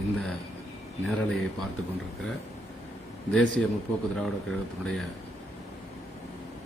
இந்த நேரலையை பார்த்து கொண்டிருக்கிற தேசிய முற்போக்கு திராவிட கழகத்தினுடைய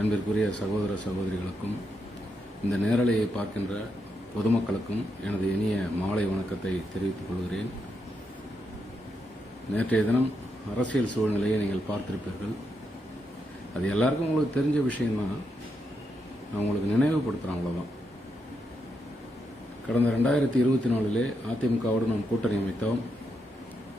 அன்பிற்குரிய சகோதர சகோதரிகளுக்கும் இந்த நேரலையை பார்க்கின்ற பொதுமக்களுக்கும் எனது இனிய மாலை வணக்கத்தை தெரிவித்துக் கொள்கிறேன். நேற்றைய தினம் அரசியல் சூழ்நிலையை நீங்கள் பார்த்திருப்பீர்கள். அது எல்லாருக்கும் உங்களுக்கு தெரிஞ்ச விஷயம்தான். நான் உங்களுக்கு நினைவுபடுத்துகிறேன் அவ்வளோதான் கடந்த ரெண்டாயிரத்தி இருபத்தி நாலிலே அதிமுகவோடு நாம் கூட்டணி அமைத்தோம்.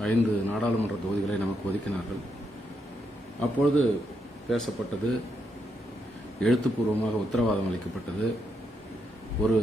ஐந்து நாடாளுமன்ற தொகுதிகளை நமக்கு ஒதுக்கினார்கள். அப்பொழுது பேசப்பட்டது எழுத்துப்பூர்வமாக உத்தரவாதம் அளிக்கப்பட்டது. ஒரு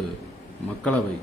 மக்களவை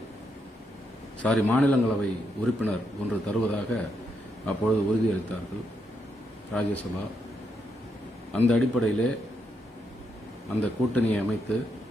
சாரி மாநிலங்களவை உறுப்பினர் ஒன்று தருவதாக அப்பொழுது உறுதியளித்தார்கள் ராஜ்யசபா. அந்த அடிப்படையிலே அந்த கூட்டணியை அமைத்து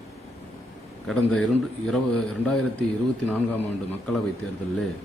கடந்த இரண்டு இரவு இரண்டாயிரத்தி இருபத்தி நான்காம் ஆண்டு மக்களவைத் தேர்தலிலே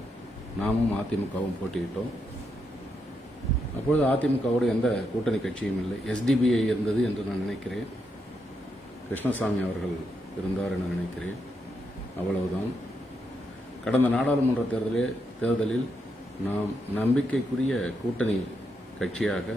நாமும் அதிமுகவும் போட்டியிட்டோம். அப்பொழுது அதிமுகவோடு எந்த கூட்டணி கட்சியும் இல்லை. எஸ்டிபிஐ இருந்தது என்று நான் நினைக்கிறேன். கிருஷ்ணசாமி அவர்கள் இருந்தார் என நினைக்கிறேன். அவ்வளவுதான். கடந்த நாடாளுமன்ற தேர்தலே தேர்தலில் நாம் நம்பிக்கைக்குரிய கூட்டணி கட்சியாக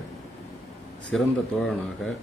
சிறந்த தோழனாக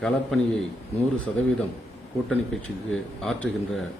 களப்பணியை நூறு சதவீதம் கூட்டணி கட்சிக்கு ஆற்றுகின்ற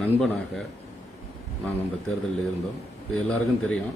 நண்பனாக நாம் அந்த தேர்தலில் இருந்தோம். இது எல்லாருக்கும் தெரியும்.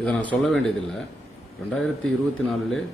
இதை நான் சொல்ல வேண்டியதில்லை. ரெண்டாயிரத்தி இருபத்தி நாலுலே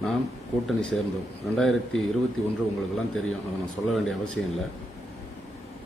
நாம் கூட்டணி சேர்ந்தோம். ரெண்டாயிரத்தி இருபத்தி ஒன்று உங்களுக்கெல்லாம் தெரியும். அதை நான் சொல்ல வேண்டிய அவசியம் இல்லை.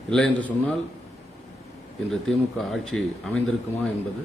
இல்லை என்று சொன்னால் இன்று திமுக ஆட்சி அமைந்திருக்குமா என்பது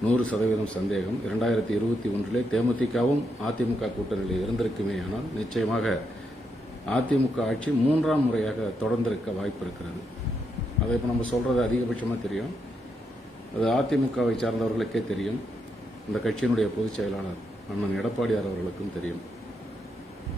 நூறு சதவீதம் சந்தேகம். இரண்டாயிரத்தி இருபத்தி ஒன்றிலே தேமுதிகவும் அதிமுக கூட்டணியில் இருந்திருக்குமே ஆனால் நிச்சயமாக அதிமுக ஆட்சி மூன்றாம் முறையாக தொடர்ந்திருக்க வாய்ப்பு இருக்கிறது. அதை இப்போ நம்ம சொல்றது அதிகபட்சமாக தெரியும். அது அதிமுகவை சார்ந்தவர்களுக்கே தெரியும். இந்த கட்சியினுடைய பொதுச் செயலாளர் அண்ணன் எடப்பாடியார் அவர்களுக்கும் தெரியும்.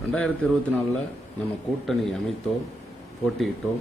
ரெண்டாயிரத்தி இருபத்தி நாலில் நம்ம கூட்டணி அமைத்தோம் போட்டியிட்டோம்.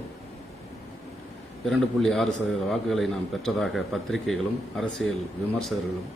இரண்டு புள்ளி ஆறு சதவீத வாக்குகளை நாம் பெற்றதாக பத்திரிகைகளும் அரசியல் விமர்சகர்களும்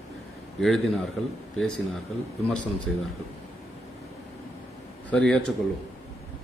எழுதினார்கள் பேசினார்கள் விமர்சனம் செய்தார்கள். சரி ஏற்றுக்கொள்ளும்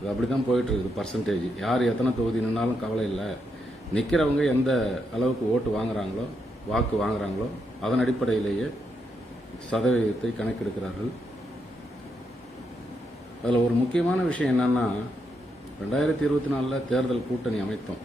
இது அப்படிதான் போயிட்டு இருக்குது பர்சன்டேஜ் யார் எத்தனை தொகுதி நின்னாலும் கவலை இல்லை. நிற்கிறவங்க எந்த அளவுக்கு ஓட்டு வாங்குறாங்களோ வாக்கு வாங்குறாங்களோ அதன் அடிப்படையிலேயே சதவீதத்தை கணக்கெடுக்கிறார்கள். அதில் ஒரு முக்கியமான விஷயம் என்னன்னா ரெண்டாயிரத்தி இருபத்தி நாலில் தேர்தல் கூட்டணி அமைத்தோம்.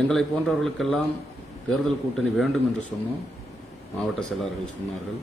எங்களை போன்றவர்களுக்கெல்லாம் தேர்தல் கூட்டணி வேண்டும் என்று சொன்னோம். மாவட்ட செயலாளர்கள் சொன்னார்கள்.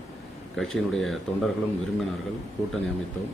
கட்சியினுடைய தொண்டர்களும் விரும்பினார்கள். கூட்டணி அமைத்தோம்.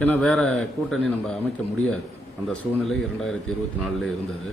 ஏன்னா வேற கூட்டணி நம்ம அமைக்க முடியாது. அந்த சூழ்நிலை இரண்டாயிரத்தி இருபத்தி நாலில் இருந்தது.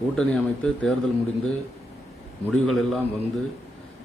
கூட்டணி அமைத்து தேர்தல் முடிந்து முடிவுகள் எல்லாம் வந்து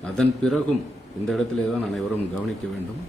அதன் பிறகும் இந்த இடத்திலே தான் அனைவரும் கவனிக்க வேண்டும்.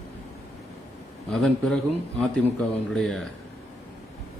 அதன் பிறகும் அதிமுகவினுடைய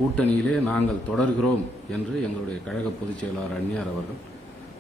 கூட்டணியிலே நாங்கள் தொடர்கிறோம் என்று எங்களுடைய கழக பொதுச் செயலாளர் அந்நியார் அவர்கள்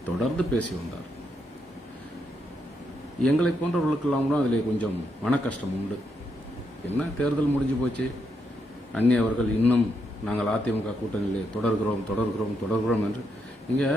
தொடர்ந்து பேசி வந்தார். எங்களை போன்றவர்களுக்கெல்லாம் கூட அதில் கொஞ்சம் மன கஷ்டம் உண்டு. என்ன தேர்தல் முடிஞ்சு போச்சு? அன்னி அவர்கள் இன்னும் நாங்கள் அதிமுக கூட்டணியிலே தொடர்கிறோம் தொடர்கிறோம் தொடர்கிறோம் என்று. இங்கே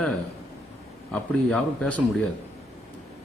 அப்படி யாரும் பேச முடியாது.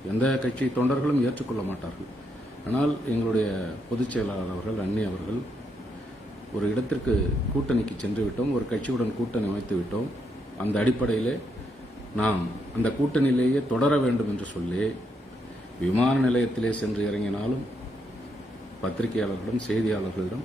எந்த கட்சி தொண்டர்களும் ஏற்றுக்கொள்ள மாட்டார்கள். ஆனால் எங்களுடைய பொதுச் செயலாளர் அவர்கள் அன்னி அவர்கள் ஒரு இடத்திற்கு கூட்டணிக்கு சென்று விட்டோம் ஒரு கட்சியுடன் கூட்டணி அமைத்து விட்டோம். அந்த அடிப்படையிலே நாம் அந்த கூட்டணியிலேயே தொடர வேண்டும் என்று சொல்லி விமான நிலையத்திலே சென்று இறங்கினாலும் பத்திரிகையாளர்களிடம் செய்தியாளர்களிடம்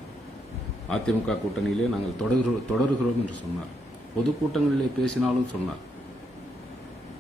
அதிமுக கூட்டணியிலே நாங்கள் தொடர்கிறோம் தொடர்கிறோம் என்று சொன்னார். பொதுக்கூட்டங்களிலே பேசினாலும் சொன்னார்.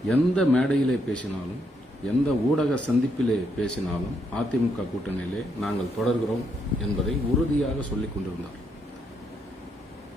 எந்த மேடையிலே பேசினாலும் எந்த ஊடக சந்திப்பிலே பேசினாலும் அதிமுக கூட்டணியிலே நாங்கள் தொடர்கிறோம் என்பதை உறுதியாக சொல்லிக் கொண்டிருந்தார்.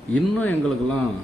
இன்னும் எங்களுக்கெல்லாம்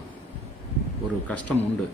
ஒரு கஷ்டம் உண்டு.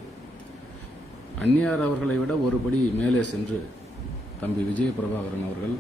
அந்நியார் அவர்களை விட ஒருபடி மேலே சென்று தம்பி விஜய பிரபாகரன் அவர்கள்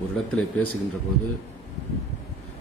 ஒரு இடத்திலே பேசுகின்ற போது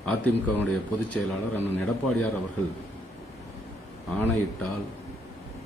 அதிமுகவுடைய பொதுச் செயலாளர் அண்ணன் எடப்பாடியார் அவர்கள் ஆணையிட்டால்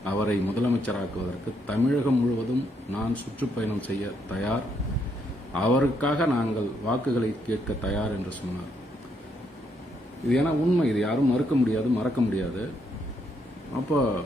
அவரை முதலமைச்சராக்குவதற்கு தமிழகம் முழுவதும் நான் சுற்றுப்பயணம் செய்ய தயார். அவருக்காக நாங்கள் வாக்குகளை கேட்க தயார் என்று சொன்னார். இது ஏன்னா உண்மை. இது யாரும் மறுக்க முடியாது மறக்க முடியாது. அப்போ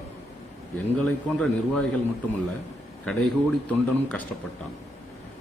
எங்களை போன்ற நிர்வாகிகள் மட்டுமல்ல கடைகோடி தொண்டனும் கஷ்டப்பட்டான்.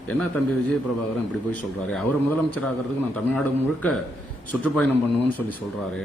என்ன தம்பி விஜய பிரபாகரன் இப்படி போய் சொல்றாரு? அவர் முதலமைச்சர் ஆகிறதுக்கு நான் தமிழ்நாடு முழுக்க சுற்றுப்பயணம் பண்ணுவோன்னு சொல்லி சொல்றாரு.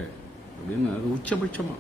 அப்படின்னு அது உச்சபட்சமா.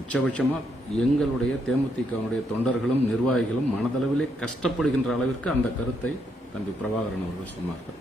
உச்சபட்சமாக எங்களுடைய தேமுதிகவினுடைய தொண்டர்களும் நிர்வாகிகளும் மனதளவிலே கஷ்டப்படுகின்ற அளவிற்கு அந்த கருத்தை தம்பி பிரபாகரன் அவர்கள் சொன்னார்கள்.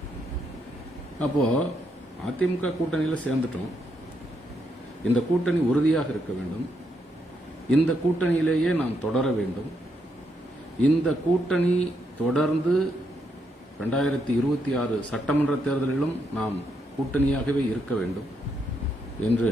அப்போ அதிமுக கூட்டணியில் சேர்ந்துட்டோம். இந்த கூட்டணி உறுதியாக இருக்க வேண்டும். இந்த கூட்டணியிலேயே நாம் தொடர வேண்டும். இந்த கூட்டணி தொடர்ந்து ரெண்டாயிரத்தி இருபத்தி ஆறு சட்டமன்ற தேர்தலிலும் நாம் கூட்டணியாகவே இருக்க வேண்டும் என்று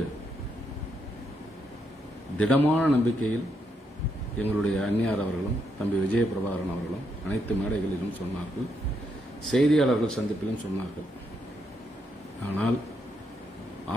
திடமான நம்பிக்கையில் எங்களுடைய அந்நியார் அவர்களும் தம்பி விஜய பிரபாகரன் அவர்களும் அனைத்து மேடைகளிலும் சொன்னார்கள். செய்தியாளர்கள் சந்திப்பிலும் சொன்னார்கள். ஆனால்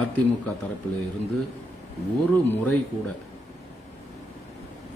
அதிமுக தரப்பில் இருந்து ஒரு முறை கூட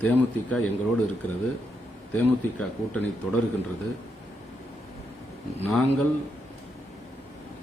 தேமுதிக எங்களோடு இருக்கிறது. தேமுதிக கூட்டணி தொடர்கின்றது. நாங்கள்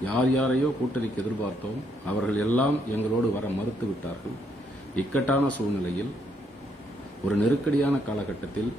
யார் யாரையோ கூட்டணிக்கு எதிர்பார்த்தோம். அவர்கள் எல்லாம் எங்களோடு வர மறுத்து விட்டார்கள். இக்கட்டான சூழ்நிலையில் ஒரு நெருக்கடியான காலகட்டத்தில்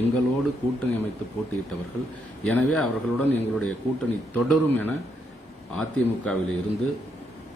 எங்களோடு கூட்டணி அமைத்து போட்டியிட்டவர்கள் எனவே அவர்களுடன் எங்களுடைய கூட்டணி தொடரும் என அதிமுகவில் இருந்து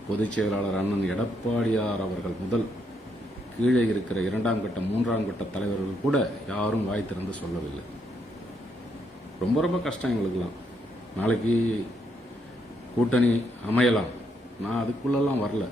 பொதுச் செயலாளர் அண்ணன் எடப்பாடியார் அவர்கள் முதல் கீழே இருக்கிற இரண்டாம் கட்ட மூன்றாம் கட்ட தலைவர்கள் கூட யாரும் வாய் திறந்து சொல்லவில்லை. ரொம்ப ரொம்ப கஷ்டம் எங்களுக்கெல்லாம். நாளைக்கு கூட்டணி அமையலாம். நான் அதுக்குள்ளெல்லாம் வரல.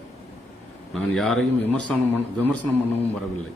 நான் யாரையும் விமர்சனம் பண்ண விமர்சனம் பண்ணவும் வரவில்லை.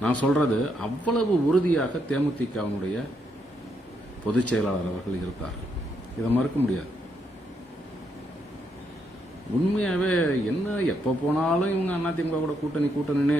நான் சொல்றது அவ்வளவு உறுதியாக தேமுதிகவினுடைய பொதுச் செயலாளர் அவர்கள் இருந்தார்கள் இதை மறுக்க முடியாது. உண்மையாவே என்ன எப்ப போனாலும் இவங்க அதிமுக கூட கூட்டணி கூட்டணின்னு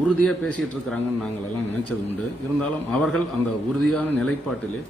உறுதியா பேசிட்டு இருக்கிறாங்கன்னு நாங்கள் எல்லாம் நினைச்சது உண்டு. இருந்தாலும் அவர்கள் அந்த உறுதியான நிலைப்பாட்டிலே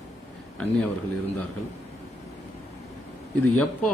அன்னி அவர்கள் இருந்தார்கள். இது எப்போ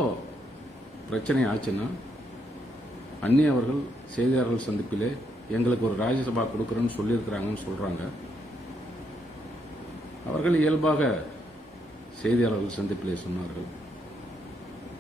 பிரச்சனை ஆச்சுன்னா அன்னி அவர்கள் செய்தியாளர்கள் சந்திப்பிலே எங்களுக்கு ஒரு ராஜ்யசபா கொடுக்குறேன்னு சொல்லியிருக்கிறாங்கன்னு சொல்றாங்க. அவர்கள் இயல்பாக செய்தியாளர்கள் சந்திப்பிலே சொன்னார்கள்.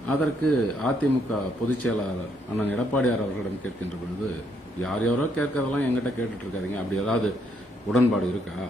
அதற்கு அதிமுக பொதுச் செயலாளர் அண்ணன் எடப்பாடியார் அவர்களிடம் கேட்கின்ற பொழுது யார் யாரோ கேட்கறதெல்லாம் எங்கிட்ட கேட்டுட்டு இருக்காதிங்க அப்படி ஏதாவது உடன்பாடு இருக்கா?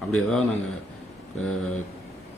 அப்படி ஏதாவது நாங்கள்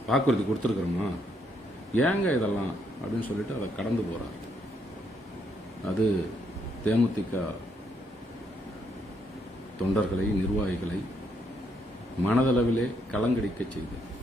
வாக்குறுதி கொடுத்துருக்குறோமா? ஏங்க இதெல்லாம்? அப்படின்னு சொல்லிட்டு அதை கடந்து போறார். அது தேமுதிக தொண்டர்களை நிர்வாகிகளை மனதளவிலே கலங்கடிக்க செய்தது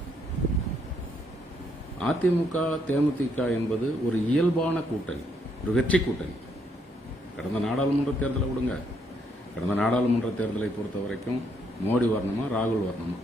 அதிமுக தேமுதிக என்பது ஒரு இயல்பான கூட்டணி ஒரு வெற்றி கூட்டணி. கடந்த நாடாளுமன்ற தேர்தலை விடுங்க. கடந்த நாடாளுமன்ற தேர்தலை பொறுத்த வரைக்கும் மோடி வரணுமா ராகுல் வரணுமா?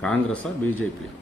காங்கிரஸா பிஜேபியா?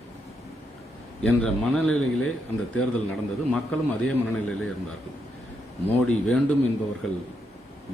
என்ற மனநிலையிலே அந்த தேர்தல் நடந்தது. மக்களும் அதே மனநிலையிலே இருந்தார்கள். மோடி வேண்டும் என்பவர்கள்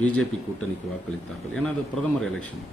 பிஜேபி கூட்டணிக்கு வாக்களித்தார்கள். ஏன்னா அது பிரதமர் எலெக்ஷன்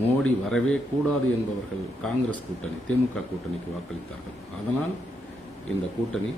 மோடி வரவே கூடாது என்பவர்கள் காங்கிரஸ் கூட்டணி திமுக கூட்டணிக்கு வாக்களித்தார்கள். அதனால் இந்த கூட்டணி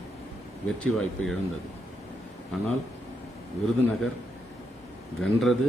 வெற்றி வாய்ப்பை இழந்தது. ஆனால் விருதுநகர் வென்றது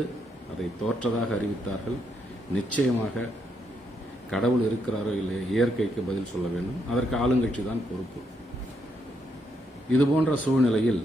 அதை தோற்றதாக அறிவித்தார்கள். நிச்சயமாக கடவுள் இருக்கிறாரோ இல்லையோ இயற்கைக்கு பதில் சொல்ல வேண்டும். அதற்கு ஆளுங்கட்சி தான் பொறுப்பு. இதுபோன்ற சூழ்நிலையில்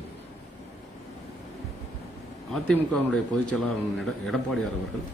அதிமுகவினுடைய பொதுச் செயலாளர் எடப்பாடியார் அவர்கள்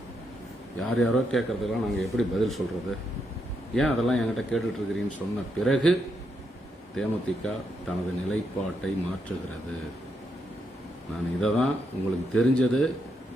யார் யாரோ கேட்குறதுக்கெல்லாம் நாங்கள் எப்படி பதில் சொல்கிறது ஏன் அதெல்லாம் என்கிட்ட கேட்டுட்டு சொன்ன பிறகு தேமுதிக தனது நிலைப்பாட்டை மாற்றுகிறது. நான் இதை தான் உங்களுக்கு தெரிஞ்சது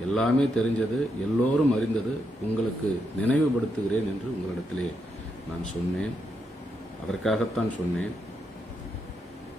எல்லாமே தெரிஞ்சது எல்லோரும் அறிந்தது உங்களுக்கு நினைவுபடுத்துகிறேன் என்று உங்களிடத்திலே நான் சொன்னேன். அதற்காகத்தான் சொன்னேன்.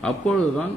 அப்பொழுதுதான்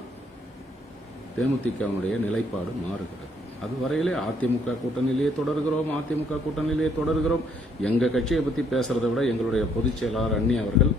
தேமுதிகவுடைய நிலைப்பாடு மாறுகிறது. அதுவரையிலே அதிமுக கூட்டணியிலே தொடர்கிறோம் அதிமுக கூட்டணியிலேயே தொடர்கிறோம். எங்க கட்சியை பத்தி பேசுறதை விட எங்களுடைய பொதுச் செயலாளர் அண்ணி அவர்கள்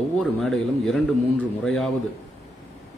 ஒவ்வொரு மேடையிலும் இரண்டு மூன்று முறையாவது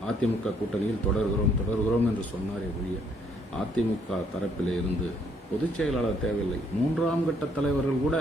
அதிமுக கூட்டணியில் தொடர்கிறோம் தொடர்கிறோம் என்று சொன்னாரே ஒழிய அதிமுக தரப்பிலே இருந்து பொதுச் செயலாளர் தேவையில்லை. மூன்றாம் கட்ட தலைவர்கள் கூட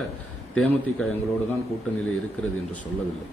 தேமுதிக எங்களோடு தான் கூட்டணியிலே இருக்கிறது என்று சொல்லவில்லை.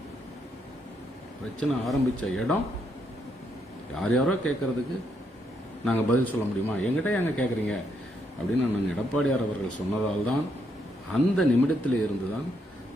பிரச்சனை ஆரம்பித்த இடம் யார் யாரோ கேட்கறதுக்கு நாங்கள் பதில் சொல்ல முடியுமா? எங்கிட்ட எங்க கேட்குறீங்க அப்படின்னு நான் எடப்பாடியார் அவர்கள் சொன்னதால் தான் அந்த நிமிடத்தில் இருந்துதான்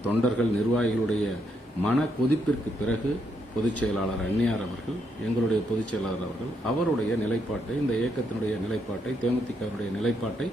தொண்டர்கள் நிர்வாகிகளுடைய மன கொதிப்பிற்கு பிறகு பொதுச் செயலாளர் அன்னியார் அவர்கள் எங்களுடைய பொதுச் செயலாளர் அவர்கள் அவருடைய நிலைப்பாட்டை இந்த இயக்கத்தினுடைய நிலைப்பாட்டை தேமுதிகவுடைய நிலைப்பாட்டை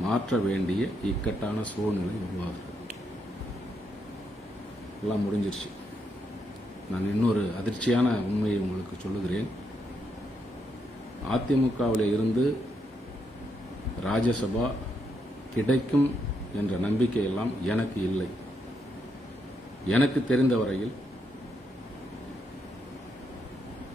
மாற்ற வேண்டிய இக்கட்டான சூழ்நிலை உருவாகிறது எல்லாம் முடிஞ்சிருச்சு. நான் இன்னொரு அதிர்ச்சியான உண்மையை உங்களுக்கு சொல்லுகிறேன். அதிமுகவில் இருந்து ராஜ்யசபா கிடைக்கும் என்ற நம்பிக்கையெல்லாம் எனக்கு இல்லை. எனக்கு தெரிந்த வரையில்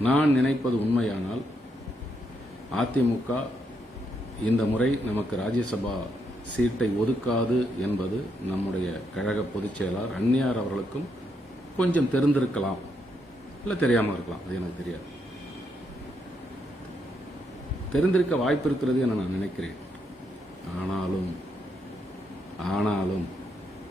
நான் நினைப்பது உண்மையானால் அதிமுக இந்த முறை நமக்கு ராஜ்யசபா சீட்டை ஒதுக்காது என்பது நம்முடைய கழக பொதுச் செயலாளர் அந்நியார் அவர்களுக்கும் கொஞ்சம் தெரிந்திருக்கலாம். இல்லை தெரியாமல் இருக்கலாம். அது எனக்கு தெரியாது. தெரிந்திருக்க வாய்ப்பு இருக்கிறது என நான் நினைக்கிறேன். ஆனாலும் ஆனாலும்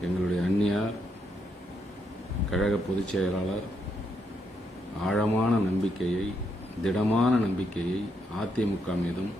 எங்களுடைய அந்நியார் கழக பொதுச் செயலாளர் ஆழமான நம்பிக்கையை திடமான நம்பிக்கையை அதிமுக மீதும்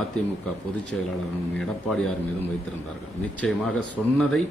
அதிமுக பொதுச் செயலாளர் எடப்பாடியார் மீதும் வைத்திருந்தார்கள். நிச்சயமாக சொன்னதை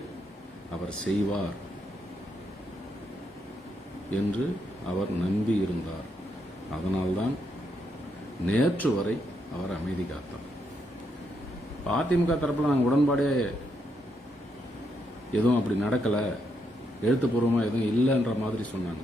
அவர் செய்வார் என்று அவர் நம்பியிருந்தார். அதனால்தான் நேற்று வரை அவர் அமைதி காத்தார் அதிமுக தரப்புல நாங்கள் உடன்பாடே எதுவும் அப்படி நடக்கல. எழுத்துப்பூர்வமாக எதுவும் இல்லைன்ற மாதிரி சொன்னாங்க.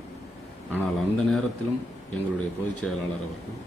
ஆனால் அந்த நேரத்திலும் எங்களுடைய பொதுச் செயலாளர் அவர்கள்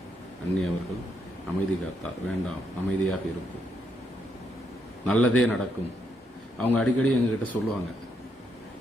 அன்னி அவர்கள் அமைதி காத்தார். வேண்டாம் அமைதியாக இருக்கும் நல்லதே நடக்கும். அவங்க அடிக்கடி எங்ககிட்ட சொல்லுவாங்க.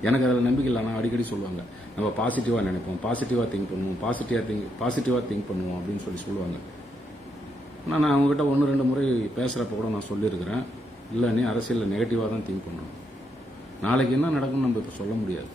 எனக்கு அதில் நம்பிக்கை இல்லை ஆனால் அடிக்கடி சொல்லுவாங்க. நம்ம பாசிட்டிவாக நினைப்போம் பாசிட்டிவாக திங்க் பண்ணுவோம் பாசிட்டிவாக திங்க் பாசிட்டிவாக திங்க் பண்ணுவோம் அப்படின்னு சொல்லி சொல்லுவாங்க. ஆனால் நான் அவங்ககிட்ட ஒன்று ரெண்டு முறை பேசுகிறப்ப கூட நான் சொல்லியிருக்கிறேன். இல்லை நீ அரசியலில் நெகட்டிவாக தான் திங்க் பண்ணணும். நாளைக்கு என்ன நடக்கும்னு நம்ம இப்போ சொல்ல முடியாது.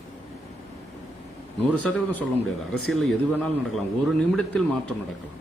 நூறு சதவீதம் சொல்ல முடியாது. அரசியலில் எது வேணாலும் நடக்கலாம். ஒரு நிமிடத்தில் மாற்றம் நடக்கலாம்.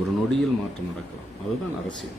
ஒரு நொடியில் மாற்றம் நடக்கலாம். அதுதான் அரசியல்.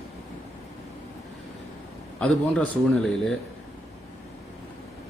அது போன்ற சூழ்நிலையிலே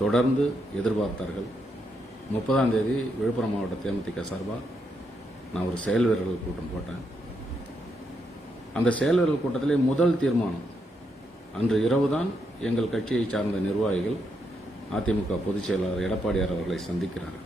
தொடர்ந்து எதிர்பார்த்தார்கள். முப்பதாம் தேதி விழுப்புரம் மாவட்ட தேமுதிக சார்பாக நான் ஒரு செயல் வீரர்கள் கூட்டம் போட்டேன். அந்த செயலர்கள் கூட்டத்திலே முதல் தீர்மானம் அன்று இரவுதான் எங்கள் கட்சியை சார்ந்த நிர்வாகிகள் அதிமுக பொதுச் செயலாளர் எடப்பாடியார் அவர்களை சந்திக்கிறார்கள்.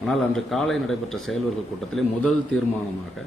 ஆனால் அன்று காலை நடைபெற்ற செயல்வர்கள் கூட்டத்திலே முதல் தீர்மானமாக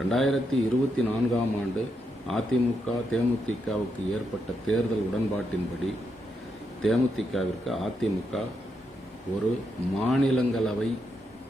ரெண்டாயிரத்தி இருபத்தி நான்காம் ஆண்டு அதிமுக தேமுதிகவுக்கு ஏற்பட்ட தேர்தல் உடன்பாட்டின்படி தேமுதிகவிற்கு அதிமுக ஒரு மாநிலங்களவை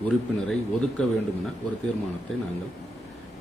உறுப்பினரை ஒதுக்க வேண்டும் என ஒரு தீர்மானத்தை நாங்கள்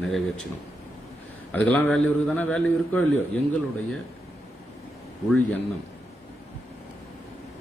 நிறைவேற்றினோம். அதுக்கெல்லாம் வேல்யூ இருக்குதானே? வேல்யூ இருக்கோ இல்லையோ? எங்களுடைய உள் எண்ணம்.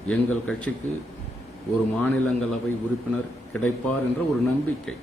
எங்கள் கட்சிக்கு ஒரு மாநிலங்களவை உறுப்பினர் கிடைப்பார் என்ற ஒரு நம்பிக்கை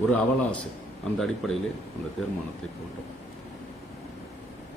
ஒரு அவலாசை அந்த அடிப்படையிலே அந்த தீர்மானத்தை போட்டோம்.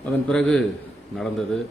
அதன் பிறகு நடந்தது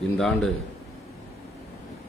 இந்த ஆண்டு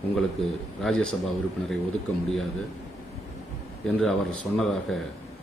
உங்களுக்கு ராஜ்யசபா உறுப்பினரை ஒதுக்க முடியாது என்று அவர் சொன்னதாக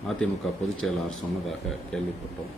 அதிமுக பொதுச் செயலாளர் சொன்னதாக கேள்விப்பட்டோம்.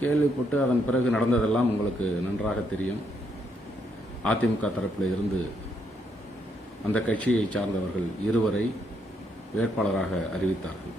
கேள்விப்பட்டு அதன் பிறகு நடந்ததெல்லாம் உங்களுக்கு நன்றாக தெரியும். அதிமுக தரப்பில் இருந்து அந்த கட்சியை சார்ந்தவர்கள் இருவரை வேட்பாளராக அறிவித்தார்கள்.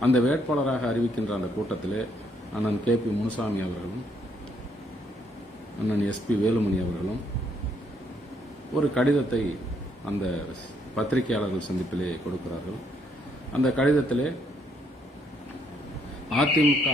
அந்த வேட்பாளராக அறிவிக்கின்ற அந்த கூட்டத்திலே அண்ணன் கே பி முனுசாமி அவர்களும் அண்ணன் எஸ்பி வேலுமணி அவர்களும் ஒரு கடிதத்தை அந்த பத்திரிகையாளர்கள் சந்திப்பிலே கொடுக்கிறார்கள். அந்த கடிதத்திலே அதிமுக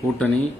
கூட்டணி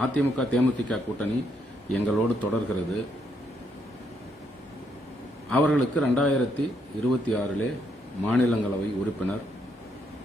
அதிமுக தேமுதிக கூட்டணி எங்களோடு தொடர்கிறது. அவர்களுக்கு ரெண்டாயிரத்தி இருபத்தி ஆறிலே மாநிலங்களவை உறுப்பினர்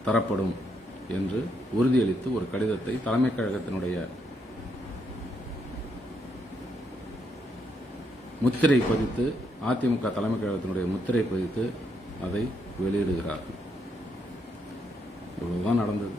தரப்படும் என்று உறுதியளித்து ஒரு கடிதத்தை தலைமைக் கழகத்தினுடைய முத்திரை பதித்து அதிமுக தலைமை கழகத்தினுடைய முத்திரை பதித்து அதை வெளியிடுகிறார்கள். இவ்வளவுதான் நடந்தது.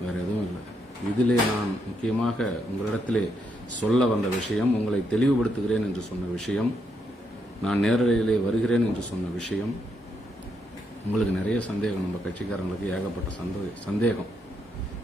வேற எதுவும் இல்லை. இதிலே நான் முக்கியமாக உங்களிடத்திலே சொல்ல வந்த விஷயம் உங்களை தெளிவுபடுத்துகிறேன் என்று சொன்ன விஷயம் நான் நேரடியிலே வருகிறேன் என்று சொன்ன விஷயம் உங்களுக்கு நிறைய சந்தேகம் நம்ம கட்சிக்காரங்களுக்கு ஏகப்பட்ட சந்தே சந்தேகம்.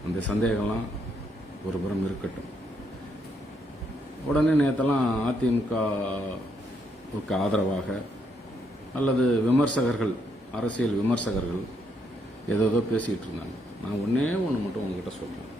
அந்த சந்தேகம்லாம் ஒரு புறம் இருக்கட்டும். உடனே நேற்றெல்லாம் அதிமுக ஆதரவாக அல்லது விமர்சகர்கள் அரசியல் விமர்சகர்கள் ஏதோ பேசிகிட்டு இருந்தாங்க. நான் ஒன்னே ஒன்று மட்டும் உங்ககிட்ட சொல்கிறேன்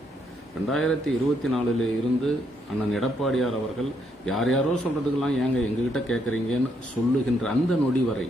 ரெண்டாயிரத்தி இருபத்தி நாலுல இருந்து அண்ணன் எடப்பாடியார் அவர்கள் யார் யாரோ சொல்றதுக்கெல்லாம் ஏங்க எங்ககிட்ட கேட்குறீங்கன்னு சொல்லுகின்ற அந்த நொடி வரை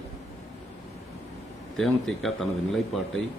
தேமுதிக தனது நிலைப்பாட்டை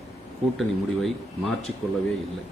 கூட்டணி முடிவை மாற்றிக்கொள்ளவே இல்லை.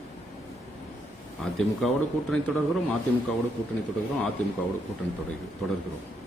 அதிமுகவோட கூட்டணி தொடர்கிறோம் அதிமுகவோட கூட்டணி தொடர்கிறோம் அதிமுகவோட கூட்டணி தொடர்க- தொடர்கிறோம்.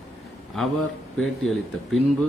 அவர் பேட்டியளித்த பின்பு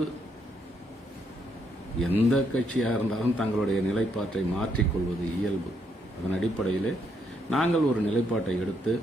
எந்த கட்சியாக இருந்தாலும் தங்களுடைய நிலைப்பாட்டை மாற்றிக்கொள்வது இயல்பு. அதன் அடிப்படையிலே நாங்கள் ஒரு நிலைப்பாட்டை எடுத்து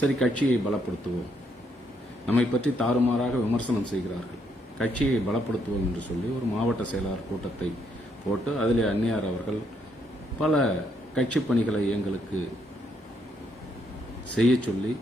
சரி கட்சியை பலப்படுத்துவோம். நம்மை பற்றி தாறுமாறாக விமர்சனம் செய்கிறார்கள். கட்சியை பலப்படுத்துவோம் என்று சொல்லி ஒரு மாவட்ட செயலாளர் கூட்டத்தை போட்டு அதிலே அன்னியார் அவர்கள் பல கட்சி பணிகளை எங்களுக்கு செய்ய சொல்லி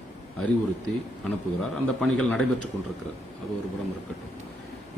அறிவுறுத்தி அனுப்புகிறார். அந்த பணிகள் நடைபெற்றுக் கொண்டிருக்கிறது. அது ஒரு புறம் இருக்கட்டும்.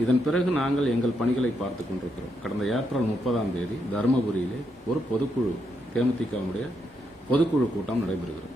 இதன் பிறகு நாங்கள் எங்கள் பணிகளை பார்த்து கொண்டிருக்கிறோம். கடந்த ஏப்ரல் முப்பதாம் தேதி தருமபுரியிலே ஒரு பொதுக்குழு தேமுதிகவுடைய பொதுக்குழு கூட்டம் நடைபெறுகிறது.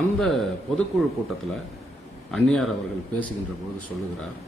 அந்த பொதுக்குழு கூட்டத்தில் அந்நியார் அவர்கள் பேசுகின்ற பொழுது சொல்லுகிறார்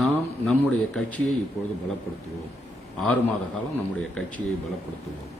நாம் நம்முடைய கட்சியை இப்பொழுது பலப்படுத்துவோம். ஆறு மாத காலம் நம்முடைய கட்சியை பலப்படுத்துவோம்.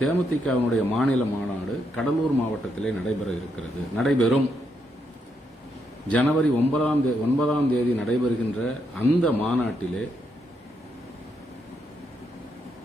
தேமுதிகவினுடைய மாநில மாநாடு கடலூர் மாவட்டத்திலே நடைபெற இருக்கிறது. நடைபெறும். ஜனவரி ஒன்பதாம் தே- ஒன்பதாம் தேதி நடைபெறுகின்ற அந்த மாநாட்டிலே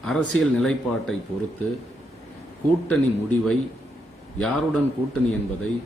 அரசியல் நிலைப்பாட்டை பொறுத்து கூட்டணி முடிவை யாருடன் கூட்டணி என்பதை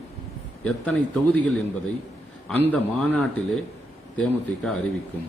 எத்தனை தொகுதிகள் என்பதை அந்த மாநாட்டிலே தேமுதிக அறிவிக்கும்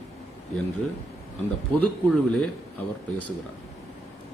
என்று அந்த பொதுக்குழுவிலே அவர் பேசுகிறார்.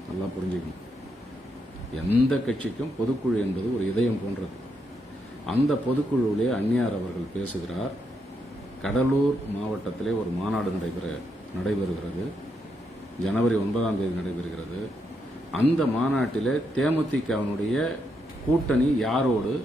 நல்லா புரிஞ்சுக்கணும். எந்த கட்சிக்கும் பொதுக்குழு என்பது ஒரு இதயம் போன்றது. அந்த பொதுக்குழுவிலே அந்நியார் அவர்கள் பேசுகிறார். கடலூர் மாவட்டத்திலே ஒரு மாநாடு நடைபெற நடைபெறுகிறது. ஜனவரி ஒன்பதாம் தேதி நடைபெறுகிறது. அந்த மாநாட்டிலே தேமுதிகவினுடைய கூட்டணி யாரோடு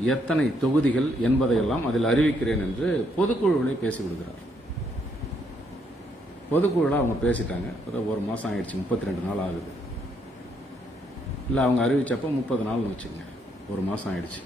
எத்தனை தொகுதிகள் என்பதையெல்லாம் அதில் அறிவிக்கிறேன் என்று பொதுக்குழுவிலே பேசிவிடுகிறார். பொதுக்குழுல அவங்க பேசிட்டாங்க. ஒரு மாசம் ஆயிடுச்சு முப்பத்தி ரெண்டு நாள் ஆகுது. இல்லை அவங்க அறிவிச்சப்போ முப்பது நாள்னு வச்சுங்க ஒரு மாதம் ஆயிடுச்சு.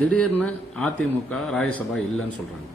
திடீர்னு அதிமுக ராஜ்யசபா இல்லைன்னு சொல்றாங்க.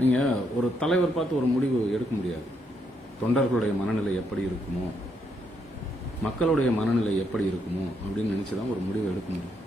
நீங்கள் ஒரு தலைவர் பார்த்து ஒரு முடிவு எடுக்க முடியாது. தொண்டர்களுடைய மனநிலை எப்படி இருக்குமோ மக்களுடைய மனநிலை எப்படி இருக்குமோ அப்படின்னு நினச்சி தான் ஒரு முடிவு எடுக்க முடியும்.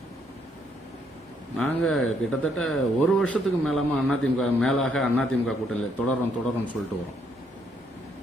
நாங்கள் கிட்டத்தட்ட ஒரு வருஷத்துக்கு மேலாமல் அதிமுக மேலாக அதிமுக கூட்டணியில் தொடரும் தொடரும் சொல்லிட்டு வரோம்.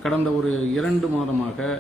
கடந்த ஒரு இரண்டு மாதமாக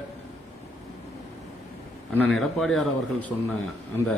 அண்ணன் எடப்பாடியார் அவர்கள் சொன்ன அந்த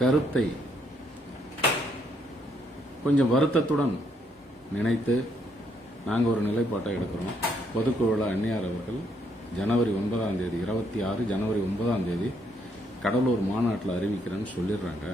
கருத்தை கொஞ்சம் வருத்தத்துடன் நினைத்து நாங்கள் ஒரு நிலைப்பாட்டை எடுக்கிறோம். பொதுக்குழுவில் அன்னியார் அவர்கள் ஜனவரி ஒன்பதாம் தேதி இருபத்தி ஆறு ஜனவரி ஒன்பதாம் தேதி கடலூர் மாநாட்டில் அறிவிக்கிறேன்னு சொல்லிடுறாங்க.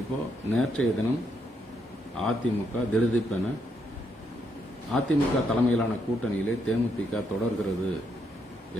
இப்போ நேற்றைய தினம் அதிமுக திடுதிப்பென அதிமுக தலைமையிலான கூட்டணியிலே தேமுதிக தொடர்கிறது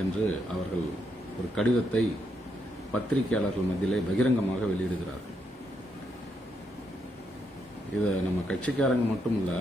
என்று அவர்கள் ஒரு கடிதத்தை பத்திரிகையாளர்கள் மத்தியிலே பகிரங்கமாக வெளியிடுகிறார்கள். இதை நம்ம கட்சிக்காரங்க மட்டும் இல்ல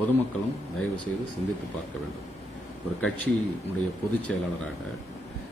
பொதுமக்களும் தயவு செய்து சிந்தித்து பார்க்க வேண்டும். ஒரு கட்சியினுடைய பொதுச் செயலாளராக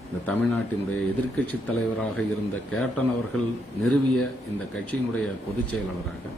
இந்த தமிழ்நாட்டினுடைய எதிர்க்கட்சி தலைவராக இருந்த கேப்டன் அவர்கள் நிறுவிய இந்த கட்சியினுடைய பொதுச் செயலாளராக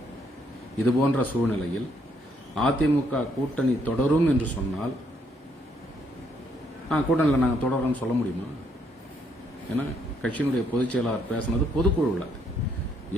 இதுபோன்ற சூழ்நிலையில் அதிமுக கூட்டணி தொடரும் என்று சொன்னால் கூட்டணியில் நாங்கள் தொடரோம்னு சொல்ல முடியுமா? ஏன்னா கட்சியினுடைய பொதுச் செயலாளர் பேசுனது பொதுக்குழுவில்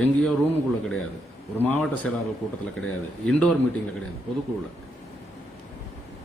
எங்கேயோ ரூமுக்குள்ள கிடையாது. ஒரு மாவட்ட செயலாளர் கூட்டத்தில் கிடையாது. இண்டோர் மீட்டிங்கில் கிடையாது. பொதுக்குழுவில்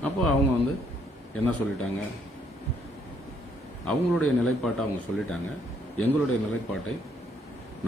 அப்போ அவங்க வந்து என்ன சொல்லிட்டாங்க? அவங்களுடைய நிலைப்பாட்டை அவங்க சொல்லிட்டாங்க. எங்களுடைய நிலைப்பாட்டை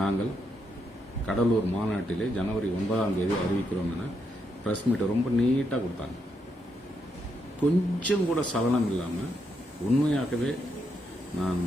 நாங்கள் கடலூர் மாநாட்டிலே ஜனவரி ஒன்பதாம் தேதி அறிவிக்கிறோம் என பிரஸ் மீட்டை ரொம்ப நீட்டாக கொடுத்தாங்க. கொஞ்சம் கூட சலனம் இல்லாமல் உண்மையாகவே நான்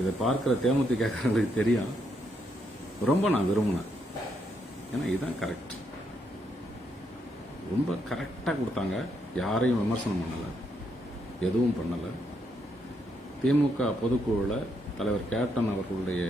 இதை பார்க்கிற தேமுதிகங்களுக்கு தெரியும். ரொம்ப நான் விரும்பினேன். ஏன்னா இதுதான் கரெக்ட் ரொம்ப கரெக்டாக கொடுத்தாங்க. யாரையும் விமர்சனம் பண்ணலை. எதுவும் பண்ணலை. திமுக பொதுக்குழுவில் தலைவர் கேப்டன் அவர்களுடைய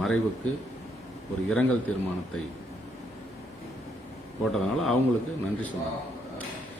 மறைவுக்கு ஒரு இரங்கல் தீர்மானத்தை போட்டதனால அவங்களுக்கு நன்றி சொன்னாங்க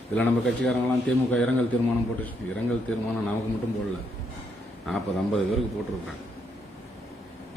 இதில் நம்ம கட்சிக்காரங்களாம் திமுக இரங்கல் தீர்மானம் போட்டு இரங்கல் தீர்மானம் நமக்கு மட்டும் போடல. நாற்பது ஐம்பது பேருக்கு போட்டிருக்கிறாங்க.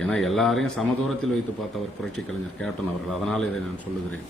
ஏன்னா எல்லாரையும் சமதூரத்தில் வைத்து பார்த்தவர் புரட்சி கலைஞர் கேப்டன் அவர்கள். அதனால் இதை நான் சொல்லுகிறேன்.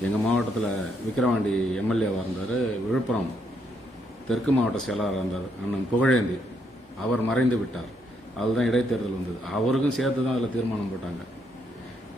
எங்கள் மாவட்டத்தில் விக்கிரவாண்டி எம்எல்ஏவாக இருந்தார் விழுப்புரம் தெற்கு மாவட்ட செயலாளராக இருந்தார் அண்ணன் புகழேந்தி. அவர் மறைந்து விட்டார். அதுதான் இடைத்தேர்தல் வந்தது. அவருக்கும் சேர்த்து தான் அதில் தீர்மானம் போட்டாங்க.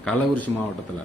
கள்ளக்குறிச்சி மாவட்டத்தில்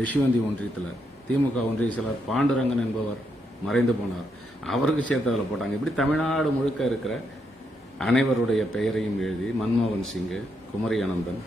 ரிஷிவந்தி ஒன்றியத்தில் திமுக ஒன்றிய செயலர் பாண்டுரங்கன் என்பவர் மறைந்து போனார். அவருக்கு சேர்த்து அதில் போட்டாங்க. இப்படி தமிழ்நாடு முழுக்க இருக்கிற அனைவருடைய பெயரையும் எழுதி மன்மோகன் சிங்கு குமரி அனந்தன்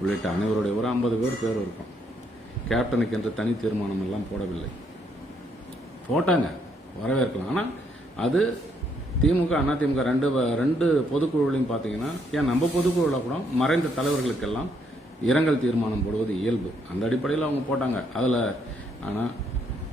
உள்ளிட்ட அனைவருடைய ஒரு ஐம்பது பேர் பேர் இருக்கும். கேப்டனுக்கு என்று தனி தீர்மானம் எல்லாம் போடவில்லை. போட்டாங்க வரவேற்கலாம். ஆனால் அது திமுக அதிமுக ரெண்டு வ- ரெண்டு பொதுக்குழுவிலையும் பார்த்தீங்கன்னா ஏன் நம்ம பொதுக்குழுவில் கூட மறைந்த தலைவர்களுக்கெல்லாம் இரங்கல் தீர்மானம் போடுவது இயல்பு. அந்த அடிப்படையில் அவங்க போட்டாங்க. அதில் ஆனால்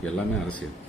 எல்லாமே அரசியல்.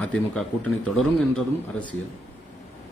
அதிமுக கூட்டணி தொடரும் என்றதும் அரசியல்.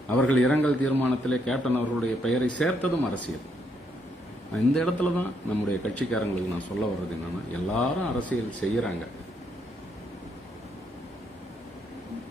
அவர்கள் இரங்கல் தீர்மானத்திலே கேப்டன் அவர்களுடைய பெயரை சேர்த்ததும் அரசியல். இந்த இடத்துல தான் நம்முடைய கட்சிக்காரங்களுக்கு நான் சொல்ல வர்றது என்னன்னா எல்லாரும் அரசியல் செய்யறாங்க.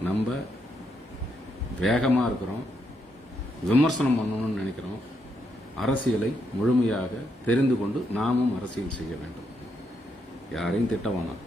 நம்ம வேகமா இருக்கிறோம் விமர்சனம் பண்ணணும்னு நினைக்கிறோம். அரசியலை முழுமையாக தெரிந்து கொண்டு நாமும் அரசியல் செய்ய வேண்டும். யாரையும் திட்ட வேணாம்.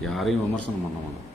யாரையும் விமர்சனம் பண்ண வேணாம்.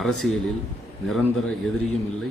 அரசியலில் நிரந்தர எதிரியும் இல்லை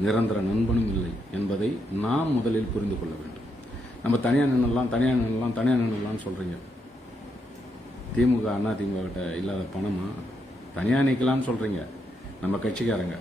நிரந்தர நண்பனும் இல்லை என்பதை நாம் முதலில் புரிந்து கொள்ள வேண்டும். நம்ம தனியாக நின்னலாம் தனியாக நின்னலாம் தனியாக நின்னலாம்னு சொல்கிறீங்க திமுக அண்ணா திமுக கிட்ட இல்லாத பணமா? தனியாக நிற்கலாம்னு சொல்கிறீங்க நம்ம கட்சிக்காரங்க.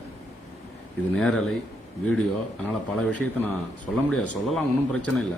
இது நேரலை வீடியோ அதனால் பல விஷயத்தை நான் சொல்ல முடியாது. சொல்லலாம் ஒன்றும் பிரச்சனை இல்லை.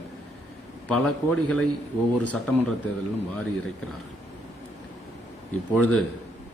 பல கோடிகளை ஒவ்வொரு சட்டமன்ற தேர்தலிலும் வாரி இறைக்கிறார்கள். இப்பொழுது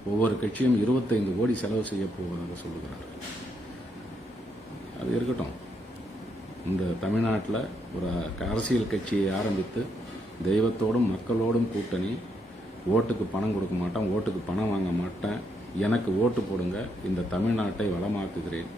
ஒவ்வொரு கட்சியும் 25 கோடி செலவு செய்ய போவதாக சொல்லுகிறார்கள் அது இருக்கட்டும். இந்த தமிழ்நாட்டில் ஒரு அரசியல் கட்சியை ஆரம்பித்து தெய்வத்தோடும் மக்களோடும் கூட்டணி ஓட்டுக்கு பணம் கொடுக்க மாட்டேன் ஓட்டுக்கு பணம் வாங்க மாட்டேன் எனக்கு ஓட்டு போடுங்க இந்த தமிழ்நாட்டை வளமாக்குகிறேன்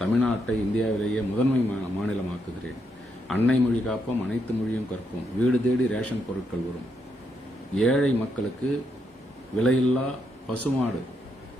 தமிழ்நாட்டை இந்தியாவிலேயே முதன்மை மா- மாநிலமாக்குகிறேன் அன்னை மொழி காப்போம் அனைத்து மொழியும் கற்போம் வீடு தேடி ரேஷன் பொருட்கள் வரும் ஏழை மக்களுக்கு விலையில்லா பசுமாடு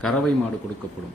கறவை மாடு கொடுக்கப்படும்.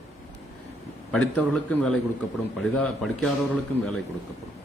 படித்தவர்களுக்கும் வேலை கொடுக்கப்படும் படிதா படிக்காதவர்களுக்கும் வேலை கொடுக்கப்படும்.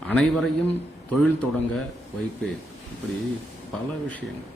அனைவரையும் தொழில் தொடங்க வைப்பேன். இப்படி பல விஷயங்கள்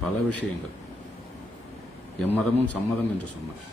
பல விஷயங்கள். எம்மதமும் சம்மதம் என்று சொன்னார்.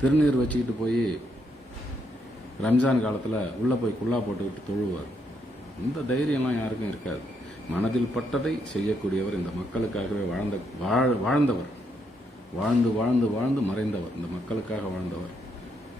திருநீர் வச்சுக்கிட்டு போய் ரம்ஜான் காலத்தில் உள்ளே போய் குல்லா போட்டுக்கிட்டு தொழுவார். இந்த தைரியம்லாம் யாருக்கும் இருக்காது. மனதில் பட்டதை செய்யக்கூடியவர் இந்த மக்களுக்காகவே வாழ்ந்த வாழ்- வாழ்ந்தவர். வாழ்ந்து வாழ்ந்து வாழ்ந்து மறைந்தவர். இந்த மக்களுக்காக வாழ்ந்தவர்.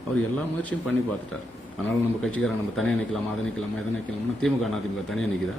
அவர் எல்லா முயற்சியும் பண்ணி பார்த்துட்டார். அதனால நம்ம கட்சிக்காரன் நம்ம தனியாக நிற்கலாமா அதை நிற்கலாமா இதை நிற்கலாமா திமுக அதிமுக தனியாக நிற்குதா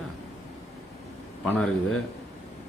பணம் இருக்குது.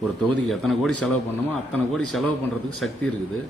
ஒரு தொகுதிக்கு எத்தனை கோடி செலவு பண்ணணுமோ அத்தனை கோடி செலவு பண்ணுறதுக்கு சக்தி இருக்குது.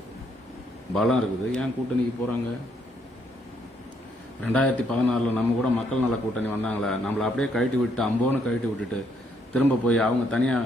பலம் இருக்குது. ஏன் கூட்டணிக்கு போகிறாங்க ரெண்டாயிரத்தி பதினாறில் நம்ம கூட மக்கள் நல கூட்டணி வந்தாங்களே. நம்மளை அப்படியே கழட்டி விட்டு அம்போன்னு கழட்டி விட்டுட்டு திரும்ப போய் அவங்க தனியா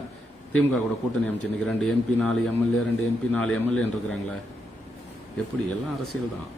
திமுக கூட கூட்டணி அமைச்சு இன்னைக்கு ரெண்டு எம்பி நாலு எம்எல்ஏ ரெண்டு எம்பி நாலு எம்எல்ஏ இருக்கிறாங்களே எப்படி? எல்லாம் அரசியல் தான்.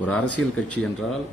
ஒரு அரசியல் கட்சி என்றால்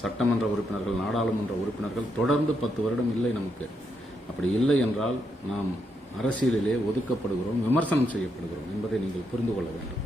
சட்டமன்ற உறுப்பினர்கள் நாடாளுமன்ற உறுப்பினர்கள் தொடர்ந்து பத்து வருடம் இல்லை நமக்கு. அப்படி இல்லை என்றால் நாம் அரசியலிலே ஒதுக்கப்படுகிறோம் விமர்சனம் செய்யப்படுகிறோம் என்பதை நீங்கள் புரிந்து கொள்ள வேண்டும்.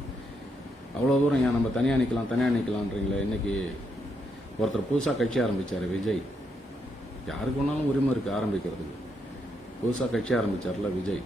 அவ்வளோ தூரம் ஏன் நம்ம தனியாக நிற்கலாம் தனியாக நிற்கலான்றீங்களே இன்னைக்கு ஒருத்தர் புதுசாக கட்சி ஆரம்பித்தார் விஜய். யாருக்கு வேணாலும் உரிமை இருக்கு ஆரம்பிக்கிறதுக்கு. புதுசாக கட்சி ஆரம்பிச்சார்ல விஜய்.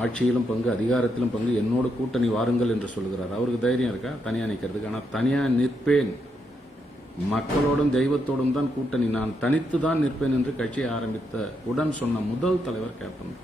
ஆட்சியிலும் பங்கு அதிகாரத்திலும் பங்கு என்னோட கூட்டணி வாருங்கள் என்று சொல்லுகிறார். அவருக்கு தைரியம் இருக்கா? தனியா நிற்கிறதுக்கு ஆனால் தனியா நிற்பேன். மக்களோடும் தெய்வத்தோடும் தான் கூட்டணி. நான் தனித்து தான் நிற்பேன் என்று கட்சியை ஆரம்பித்த உடன் சொன்ன முதல் தலைவர் கேப்டன்.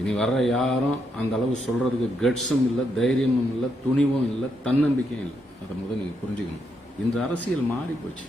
இனி வர்ற யாரும் அந்த அளவு சொல்றதுக்கு கட்ஸும் இல்லை தைரியமும் இல்லை துணிவும் இல்லை தன்னம்பிக்கையும் இல்லை. அதை முதல் நீங்க புரிஞ்சுக்கணும். இந்த அரசியல் மாறி போச்சு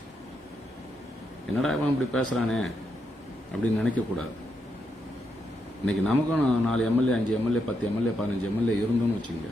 என்னடா இவன் இப்படி பேசுறானே அப்படின்னு நினைக்கக்கூடாது. இன்னைக்கு நமக்கும் நாலு எம்எல்ஏ அஞ்சு எம்எல்ஏ பத்து எம்எல்ஏ பதினஞ்சு எம்எல்ஏ இருந்தோம்னு வச்சுங்க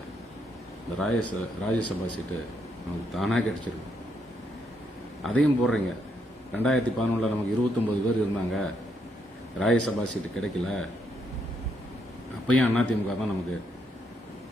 இந்த ராஜ்யச ராஜ்யசபா சீட்டு நமக்கு தானாக கிடைச்சிருக்கும். அதையும் போடுறீங்க. ரெண்டாயிரத்தி பதினொன்றில் நமக்கு இருபத்தொம்பது பேர் இருந்தாங்க. ராஜ்யசபா சீட்டு கிடைக்கல. அப்பயும் அதிமுக தான் நமக்கு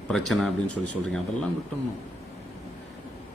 பிரச்சனை அப்படின்னு சொல்லி சொல்கிறீங்க அதெல்லாம் விட்டுணும்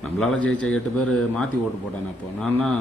நம்மளால் ஜெயிச்ச எட்டு பேர் மாற்றி ஓட்டு போட்டானே அப்போ. நான் தான்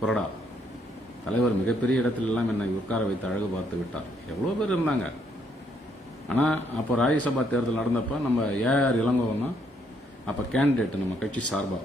புரடா தலைவர் மிகப்பெரிய இடத்துல எல்லாம் என்னை உட்கார வைத்து அழகு பார்த்து விட்டார். எவ்வளவு பேர் இருந்தாங்க. ஆனா அப்போ ராஜ்யசபா தேர்தல் நடந்தப்ப நம்ம ஏஆர் இளங்கோவன் தான் அப்ப கேண்டிடேட் நம்ம கட்சி சார்பா.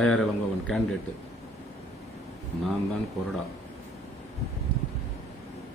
ஏஆர் இளங்கோவன் கேண்டிடேட் நான் தான் கொரடா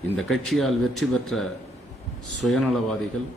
இந்த கட்சியால் வெற்றி பெற்ற சுயநலவாதிகள்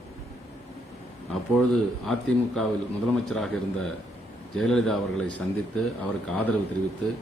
அப்பொழுது அதிமுகவில் முதலமைச்சராக இருந்த ஜெயலலிதா அவர்களை சந்தித்து அவருக்கு ஆதரவு தெரிவித்து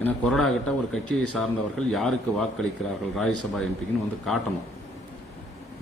ஏன்னா கொறடா கிட்ட ஒரு கட்சியை சார்ந்தவர்கள் யாருக்கு வாக்களிக்கிறார்கள் ராஜ்யசபா எம்பிக்குன்னு வந்து காட்டணும்.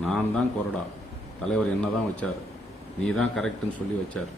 நான் தான் கொறடா. தலைவர் என்னதான் வச்சார். நீ தான் கரெக்டுன்னு சொல்லி வச்சார்.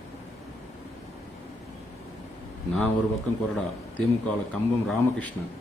நான் ஒரு பக்கம் கொறடா. திமுகவில் கம்பம் ராமகிருஷ்ணன்.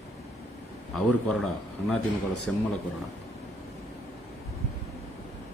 அவர் கொறடா. திமுகவில் செம்மல கொறடா.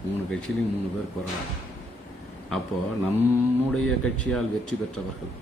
மூணு கட்சியிலையும் மூணு பேர் கொறடா. அப்போ நம்முடைய கட்சியால் வெற்றி பெற்றவர்கள்.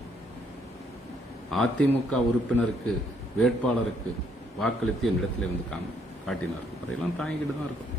அதிமுக உறுப்பினருக்கு வேட்பாளருக்கு வாக்களித்து என்னிடத்தில் வந்து காம காட்டினார்கள். அதையெல்லாம் தாங்கிக்கிட்டு தான் இருக்கும்.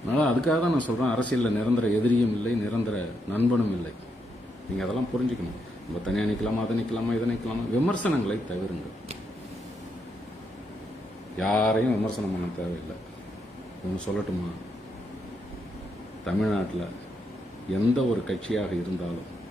அதனால அதுக்காக தான் நான் சொல்றேன் அரசியலில் நிரந்தர எதிரியும் இல்லை நிரந்தர நண்பனும் இல்லை. நீங்க அதெல்லாம் புரிஞ்சுக்கணும். நம்ம தனியா நிக்கலாமா அதை நிற்கலாமா இதை நிற்கலாமா விமர்சனங்களை தவிருங்கள். யாரையும் விமர்சனம் பண்ண தேவையில்லை. ஒன்று சொல்லட்டுமா? தமிழ்நாட்டில் எந்த ஒரு கட்சியாக இருந்தாலும்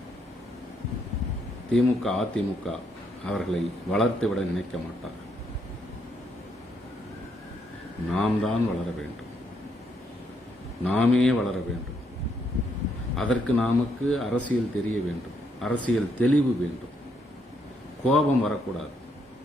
திமுக அதிமுக அவர்களை வளர்த்து விட நினைக்க மாட்டார். நாம் தான் வளர வேண்டும். நாமே வளர வேண்டும். அதற்கு நமக்கு அரசியல் தெரிய வேண்டும். அரசியல் தெளிவு வேண்டும். கோபம் வரக்கூடாது.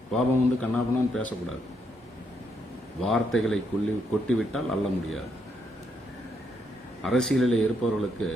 கோபம் வந்து கண்ணாபண்ணான்னு பேசக்கூடாது. வார்த்தைகளை கொல்லி கொட்டிவிட்டால் அள்ள முடியாது. அரசியலில் இருப்பவர்களுக்கு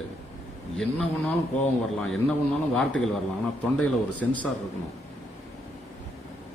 என்ன பண்ணாலும் கோபம் வரலாம் என்ன பண்ணாலும் வார்த்தைகள் வரலாம் ஆனால் தொண்டையில் ஒரு சென்சார் இருக்கணும்.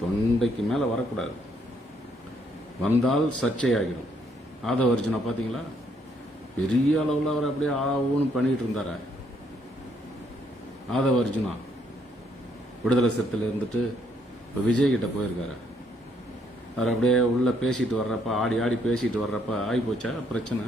தொண்டைக்கு மேலே வரக்கூடாது. வந்தால் சர்ச்சை ஆகிடும் ஆதவ அர்ஜுனா பார்த்தீங்களா பெரிய அளவில் அவர் அப்படியே ஆவுன்னு பண்ணிட்டு இருந்தார? ஆதவ அர்ஜுனா விடுதலை சிறுத்தையில் இருந்துட்டு இப்போ விஜய் கிட்ட போயிருக்காரு? அவர் அப்படியே உள்ள பேசிட்டு வர்றப்ப ஆடி ஆடி பேசிட்டு வர்றப்ப ஆகி போச்சா பிரச்சனை?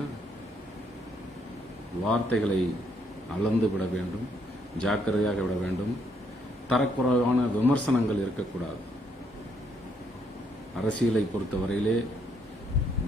வார்த்தைகளை அளந்து விட வேண்டும் ஜாக்கிரதையாக விட வேண்டும். தரக்குறைவான விமர்சனங்கள் இருக்கக்கூடாது. அரசியலை பொறுத்தவரையிலே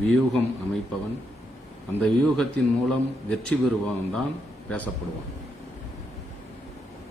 வியூகம் அமைப்பவன் அந்த வியூகத்தின் மூலம் வெற்றி பெறுபவன் தான் பேசப்படுவான்.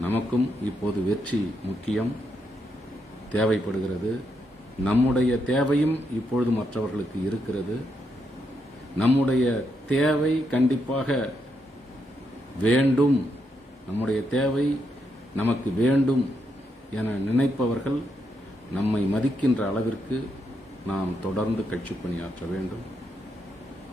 நமக்கும் இப்போது வெற்றி முக்கியம் தேவைப்படுகிறது. நம்முடைய தேவையும் இப்பொழுது மற்றவர்களுக்கு இருக்கிறது. நம்முடைய தேவை கண்டிப்பாக வேண்டும். நம்முடைய தேவை நமக்கு வேண்டும் என நினைப்பவர்கள் நம்மை மதிக்கின்ற அளவிற்கு நாம் தொடர்ந்து கட்சி பணியாற்ற வேண்டும்.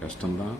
கஷ்டம்தான்.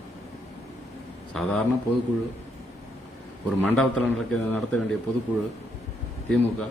சாதாரண பொதுக்குழு. ஒரு மண்டபத்தில் நடக்க நடத்த வேண்டிய பொதுக்குழு திமுக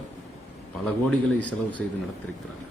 பல கோடிகளை செலவு செய்து நடத்திருக்கிறார்கள்.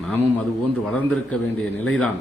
நாமும் அதுபோன்று வளர்ந்திருக்க வேண்டிய நிலைதான்.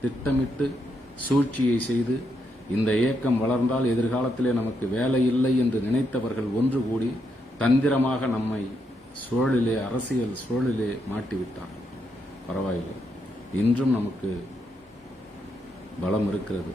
திட்டமிட்டு சூழ்ச்சியை செய்து இந்த இயக்கம் வளர்ந்தால் எதிர்காலத்திலே நமக்கு வேலை இல்லை என்று நினைத்தவர்கள் ஒன்று கூடி தந்திரமாக நம்மை சூழலிலே அரசியல் சூழலிலே மாட்டிவிட்டார்கள். பரவாயில்லை. இன்றும் நமக்கு பலம் இருக்கிறது.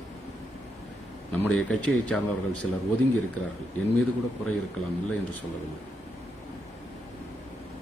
நம்முடைய கட்சியை சார்ந்தவர்கள் சிலர் ஒதுங்கி இருக்கிறார்கள். என் மீது கூட குறை இருக்கலாம் இல்லை என்று சொல்லவில்லை.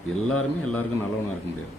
எல்லாருமே எல்லாருக்கும் நல்லவனாக இருக்க முடியாது.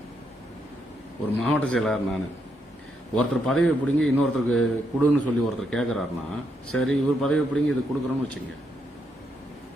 ஒரு மாவட்ட செயலாளர் நான் ஒருத்தர் பதவியை பிடிங்கி இன்னொருத்தருக்கு கொடுன்னு சொல்லி ஒருத்தர் கேட்கிறாருன்னா சரி இவர் பதவி பிடிங்கி இது கொடுக்குறோன்னு வச்சுங்க.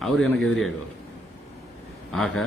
அவர் எனக்கு எதிரியாயிடுவார் ஆக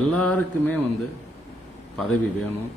எல்லாருக்குமே வந்து பதவி வேணும்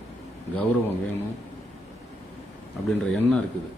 கௌரவம் வேணும் அப்படின்ற எண்ணம் இருக்குது.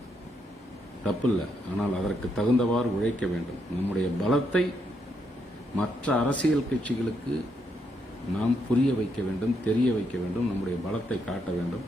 தப்பு இல்லை ஆனால் அதற்கு தகுந்தவாறு உழைக்க வேண்டும். நம்முடைய பலத்தை மற்ற அரசியல் கட்சிகளுக்கு நாம் புரிய வைக்க வேண்டும் தெரிய வைக்க வேண்டும் நம்முடைய பலத்தை காட்ட வேண்டும்.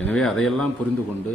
எனவே அதையெல்லாம் புரிந்து கொண்டு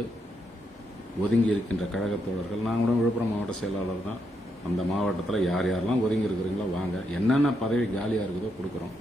ஒதுங்கி இருக்கின்ற கழகத்தோழர்கள் நான் கூட விழுப்புரம் மாவட்ட செயலாளர் தான். அந்த மாவட்டத்தில் யார் யாரெல்லாம் ஒதுங்கி இருக்கிறீங்களோ வாங்க. என்னென்ன பதவி காலியாக இருக்குதோ கொடுக்குறோம்.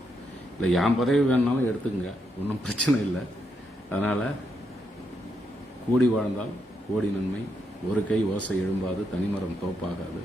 இல்லை என் பதவி வேணுனாலும் எடுத்துக்கங்க. ஒன்றும் பிரச்சனை இல்லை. அதனால் கூடி வாழ்ந்தால் கோடி நன்மை. ஒரு கை ஓசை எழும்பாது தனிமரம் தோப்பாகாது.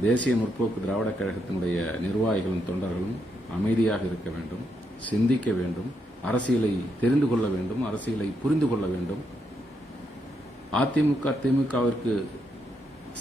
தேசிய முற்போக்கு திராவிட கழகத்தினுடைய நிர்வாகிகளும் தொண்டர்களும் அமைதியாக இருக்க வேண்டும் சிந்திக்க வேண்டும். அரசியலை தெரிந்து கொள்ள வேண்டும் அரசியலை புரிந்து கொள்ள வேண்டும். அதிமுக திமுகவிற்கு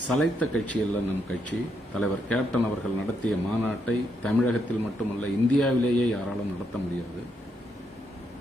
சலைத்த கட்சி அல்ல நம் கட்சி. தலைவர் கேப்டன் அவர்கள் நடத்திய மாநாட்டை தமிழகத்தில் மட்டுமல்ல இந்தியாவிலேயே யாராலும் நடத்த முடியாது.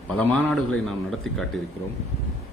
பல மாநாடுகளை நாம் நடத்தி காட்டியிருக்கிறோம்.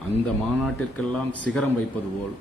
அந்த மாநாட்டிற்கெல்லாம் சிகரம் வைப்பது போல்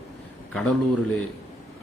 கடலூரிலே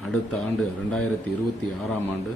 அடுத்த ஆண்டு இரண்டாயிரத்தி இருபத்தி ஆறாம் ஆண்டு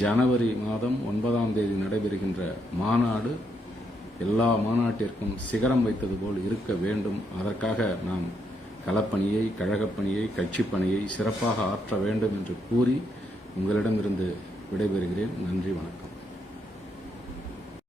ஜனவரி மாதம் ஒன்பதாம் தேதி நடைபெறுகின்ற மாநாடு எல்லா மாநாட்டிற்கும் சிகரம் வைத்தது போல் இருக்க வேண்டும். அதற்காக நாம் களப்பணியை கழகப்பணியை கட்சிப் பணியை சிறப்பாக ஆற்ற வேண்டும் என்று கூறி உங்களிடமிருந்து விடைபெறுகிறேன். நன்றி வணக்கம்.